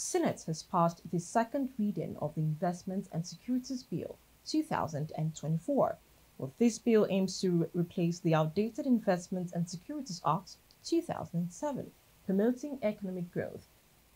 Senate has passed the second reading of the Investment and Securities Bill 2024. Well, this bill aims to replace the outdated Investment and Securities Act 2007, promoting economic growth.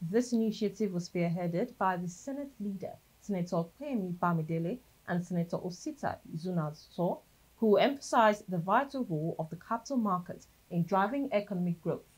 This initiative was spearheaded by the Senate leader, Senator Opeyemi Bamidele and Senator Osita Izunaso, who emphasized the vital role of the capital market in driving economic growth.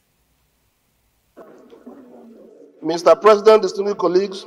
Mr. President, distinguished colleagues,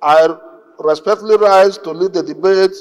I respectfully rise to lead the debate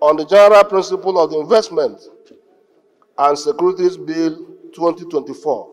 on the general principle of the Investment and Securities Bill 2024.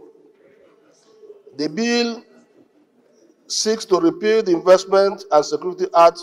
The bill seeks to repeal the Investment and Security Act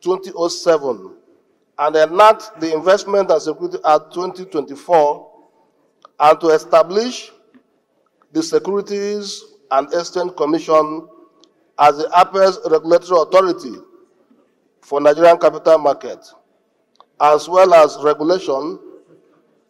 2007 and enact the Investment and Security Act 2024 and to establish the Securities and Exchange Commission as the apex regulatory authority for Nigerian capital market, as well as regulation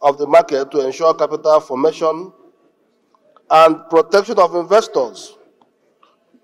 of the market to ensure capital formation and protection of investors,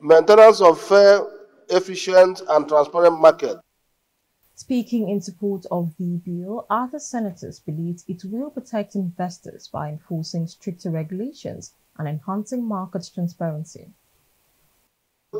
maintenance of fair, efficient, and transparent market. Speaking in support of the bill, other senators believe it will protect investors by enforcing stricter regulations and enhancing market transparency.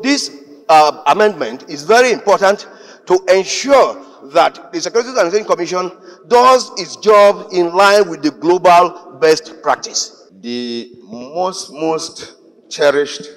This uh, amendment is very important to ensure that the Securities and Exchange Commission does its job in line with the global best practice. The most, most cherished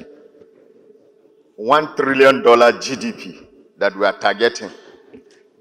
$1 trillion GDP that we are targeting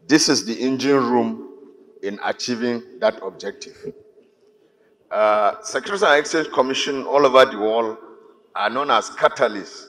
this is the engine room in achieving that objective. Uh, Securities and Exchange Commission all over the world are known as catalysts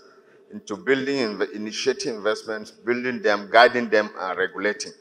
into building, initiating investments, building them, guiding them, and regulating.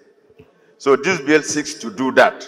So this bill seeks to do that.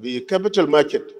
The capital market,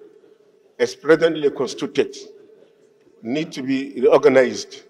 as presently constituted, need to be reorganized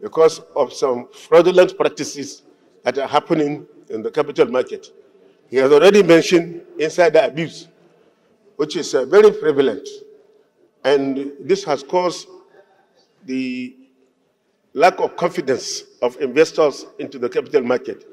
because of some fraudulent practices that are happening in the capital market. He has already mentioned insider abuse, which is uh, very prevalent. And this has caused the lack of confidence of investors into the capital market.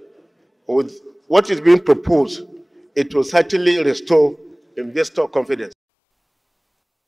With what is being proposed, it will certainly restore investor confidence.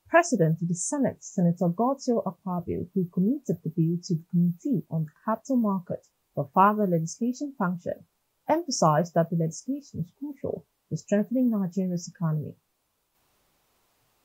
President of the Senate, Senator Godswill Akpabio, who committed the bill to the Committee on the Capital Market for further legislation function, emphasized that the legislation is crucial to strengthening Nigeria's economy.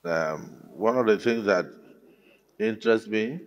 Um, one of the things that interests me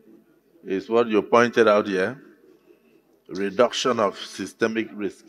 is what you pointed out here reduction of systemic risk.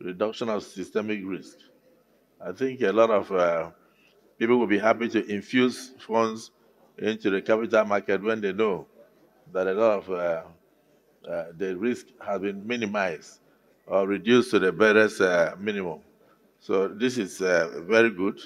Reduction of systemic risk. I think a lot of uh, people will be happy to infuse funds into the capital market when they know that a lot of uh, uh, the risk has been minimized or reduced to the barest uh, minimum. So this is uh, very good.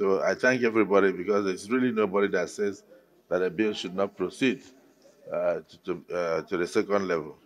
So I thank everybody because there's really nobody that says that a bill should not proceed uh, to, uh, to the second level.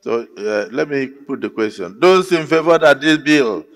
So uh, let me put the question. Those in favor that this bill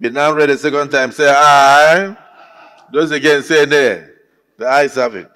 be now read a second time, say aye. Those again say nay. The ayes have it.